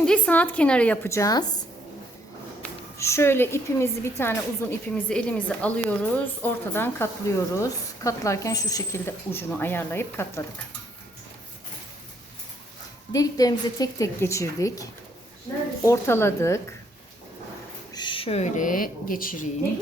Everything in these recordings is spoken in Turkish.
Şimdi saat kenarı yapacağız. Şöyle ipimizi bir tane uzun ipimizi elimize alıyoruz. Ortadan katlıyoruz. Katlarken şu şekilde ucunu ayarlayıp katladık. Deliklerimizi tek tek geçirdik. Ortaladık. Şöyle geçireyim.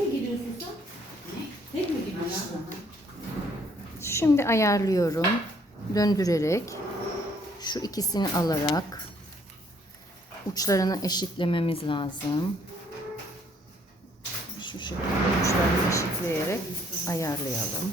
Şimdi ayarlıyorum. Döndürerek şu ikisini alarak uçlarını eşitlememiz lazım. Şu şekilde uçlarını eşitleyerek ayarlayalım.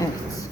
Evet.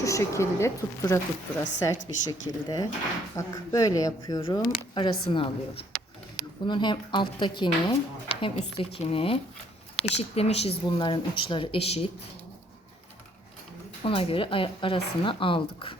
Şu şekilde tuttura tuttura sert bir şekilde. Bak böyle yapıyorum. Arasını alıyorum. Bunun hem alttakini hem üsttekini eşitlemişiz bunların uçları eşit. Ona göre arasını aldık.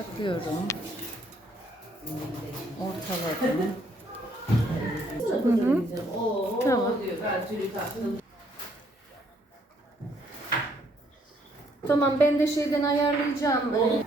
Takıyorum. Ortaladım. Tamam. ben tülü taktım. Tamam ben de şeyden ayarlayacağım. Ee,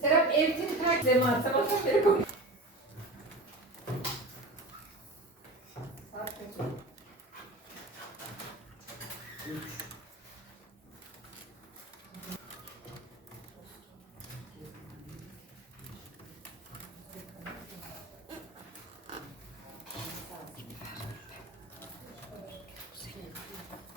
Serap evtini terk Sema sabahtan beri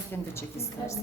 Takarken de çek istersen.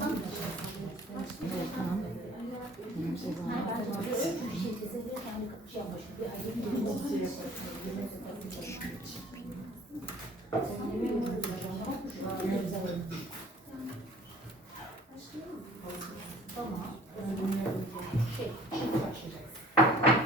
Tamam.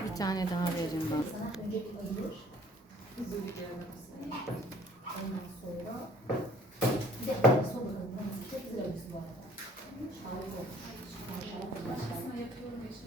Bir tane daha verin bana.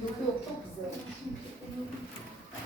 Yok yok çok güzel.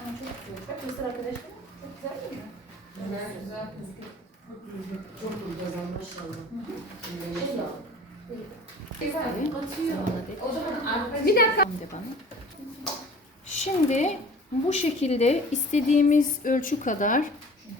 Ben çok güzel. Bak göster arkadaşlar. Çok güzel değil mi? Güzel güzel. Çok güzel maşallah. Şey ya. Güzel. Atıyor. O zaman. Bir dakika. Bana. Şimdi bu şekilde istediğimiz ölçü kadar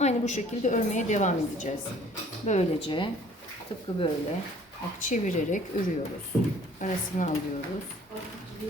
aynı bu şekilde örmeye devam edeceğiz. Böylece tıpkı böyle bak çevirerek örüyoruz. Arasını alıyoruz.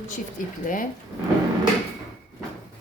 Çift iple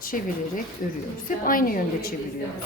çevirerek örüyoruz. Hep aynı yönde çeviriyoruz.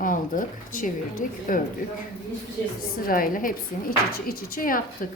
Aldık, çevirdik, ördük. Sırayla hepsini iç içe iç içe yaptık.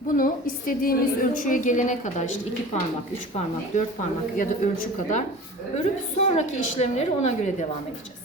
Bunu istediğimiz ölçüye gelene kadar işte iki parmak, üç parmak, dört parmak ya da ölçü kadar örüp sonraki işlemleri ona göre devam edeceğiz.